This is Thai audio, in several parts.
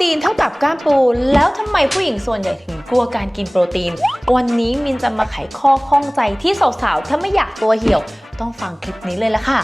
ตีนเท่ากับกล้ามปู แล้วทำไมผู้หญิงส่วนใหญ่ถึงกลัวการกินโปรตีน วันนี้มินจะมาไขข้อข้องใจที่สาวๆ ถ้าไม่อยากตัวเหี่ยว ต้องฟังคลิปนี้เลยละค่ะ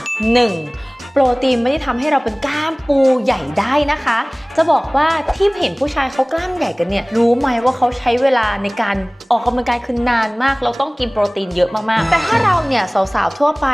1. โปรตีนไม่ได้ทำให้เราเป็นกล้ามปูใหญ่ได้นะคะ จะบอกว่าที่เห็นผู้ชายเขากล้ามใหญ่กันเนี่ย รู้ไหมว่าเขาใช้เวลาในการออกกำลังกายคือนานมาก เราต้องกินโปรตีนเยอะมากๆ แต่ถ้าเราเนี่ยสาวๆทั่วไป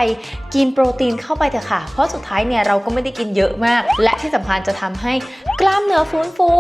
กินโปรตีนเข้าไปเถอะค่ะ เพราะสุดท้ายเนี่ยเราก็ไม่ได้กินเยอะมาก และที่สำคัญจะทำให้กล้ามเนื้อฟื้นฟู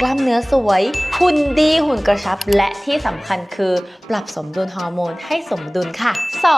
กล้ามเนื้อสวยหุ่นดีหุ่นกระชับ และที่สำคัญคือปรับสมดุลฮอร์โมนให้สมดุลค่ะ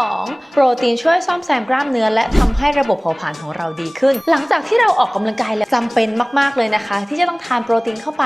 2. โปรตีนช่วยซ่อมแซมกล้ามเนื้อและทำให้ระบบเผาผลาญของเราดีขึ้น หลังจากที่เราออกกำลังกายแล้วจำเป็นมาก ๆ เลยนะคะ ที่จะต้องทานโปรตีนเข้าไป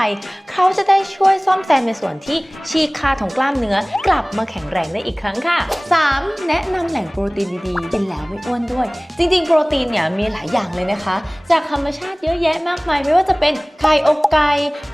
เขาจะได้ช่วยซ่อมแซมในส่วนที่ฉีกขาดของกล้ามเนื้อ กลับมาแข็งแรงได้อีกครั้งค่ะ 3. แนะนำแหล่งโปรตีนดีๆ เป็นแล้วไม่อ้วนด้วย จริง ๆ โปรตีนเนี่ยมีหลายอย่างเลยนะคะ จากธรรมชาติเยอะแยะมากมาย ไม่ว่าจะเป็นไข่อกไก่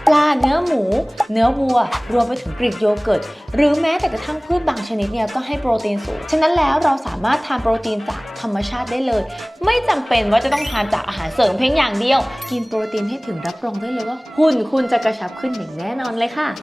ปลาเนื้อหมู เนื้อวัว รวมไปถึงกรีกโยเกิร์ตหรือแม้แต่กระทั่งพืชบางชนิดเนี่ยก็ให้โปรตีนสูงฉะนั้นแล้วเราสามารถทานโปรตีนจากธรรมชาติได้เลย ไม่จำเป็นว่าว่าจะต้องทานจากอาหารเสริมเพียงอย่างเดียว กินโปรตีนให้ถึงรับรองได้เลยว่าหุ่นคุณจะกระชับขึ้นอย่างแน่นอนเลยค่ะ